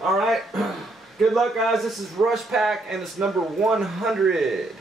Alright, good luck guys. This is Rush Pack and it's number 100.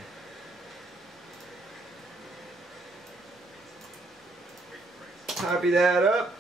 Copy that up.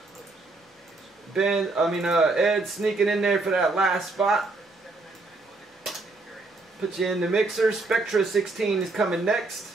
Ben, I mean uh, Ed sneaking in there for that last spot. Put you in the mixer. Spectra 16 is coming next.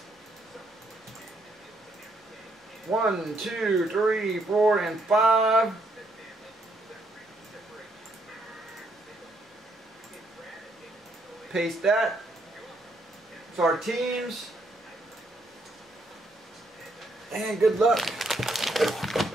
One, two, three, four, and five. Paste that. So our teams. And good luck.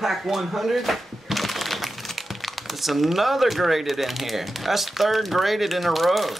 Pack 100. It's another graded in here. That's third graded in a row.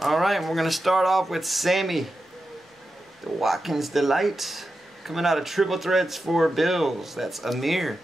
Alright, we're going to start off with Sammy. The Watkins Delight. Coming out of Triple Threads for Bills. That's Amir.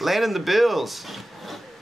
Landing the Bills.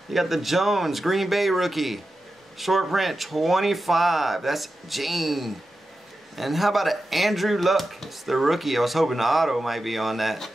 You got the Jones, Green Bay rookie. Short print, 25. That's Gene. And how about an Andrew Luck? It's the rookie. I was hoping auto might be on that.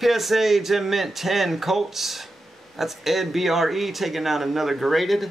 PSA Gem Mint 10 Colts. That's Ed BRE taking out another graded.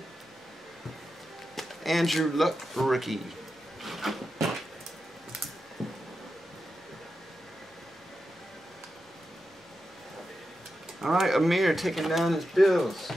Andrew Luck rookie. Alright, Amir taking down his bills.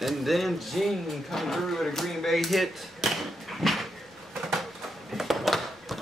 And then Gene coming through with a Green Bay hit.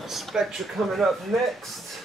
Spectra coming up next.